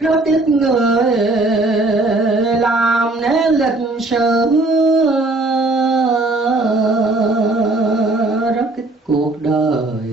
rất ít người làm nên lịch sử. Rất ít cuộc đời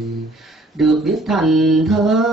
được viết thành thơ.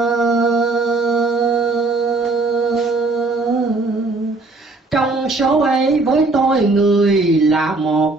Trong số ấy với tôi người là một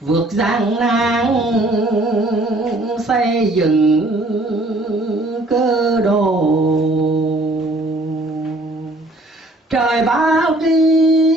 vượt gian nan xây dựng. Trời bao tri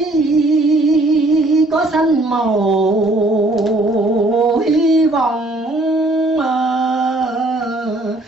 có xanh màu hy vọng ờ,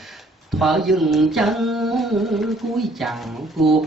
thuở dừng chân cuối chẳng cuộc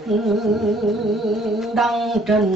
đăng trần.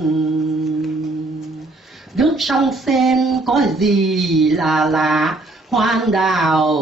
Nước sông sen có gì là lạ, hoang đào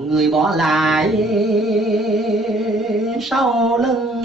người bỏ lại sau lưng.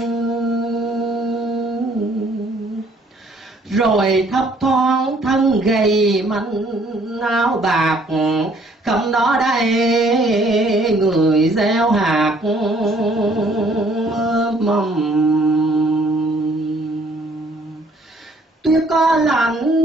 Rồi thấp thoáng thân gầy manh áo bạc, cầm đó đây, người gieo hạt mầm. Tuyết có lạnh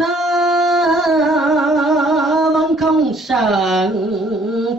vẫn không sợ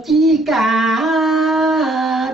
chi cả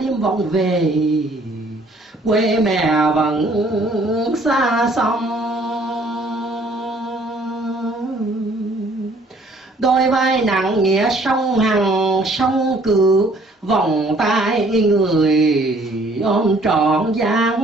đêm vọng về. Quê mẹ vẫn xa xăm. Đôi vai nặng nghĩa sông hằng sông cửu vòng tay người ôm trọn dáng.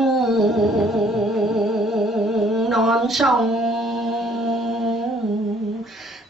Non sông,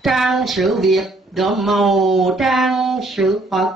trang sử việt đậm màu trang sử phật.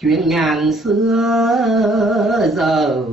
Chuyện ngàn xưa giờ,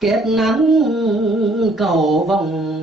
kết nắng cầu vòng.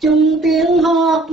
Chung tiếng hót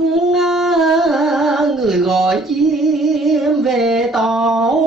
người gọi chim về tổ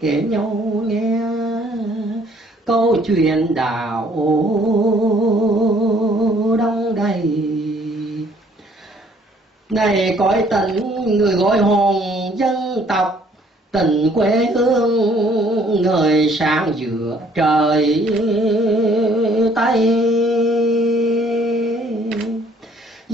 kể nhau nghe câu chuyện đạo đông đầy. Này cõi tận người gọi hồn dân tộc tình quê hương người sáng giữa trời tây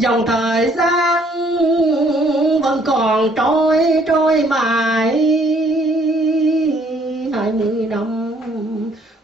dòng thời gian vẫn còn trôi trôi mãi. Hai mươi năm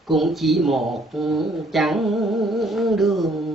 cũng chỉ một chặng đường.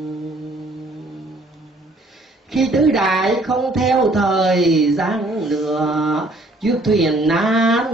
Khi tứ đại không theo thời gian nữa, chiếc thuyền nan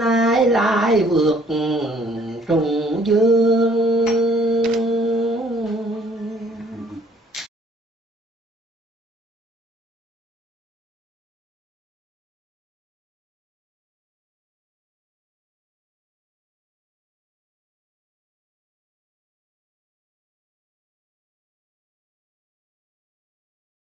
ai lại vượt trùng dương.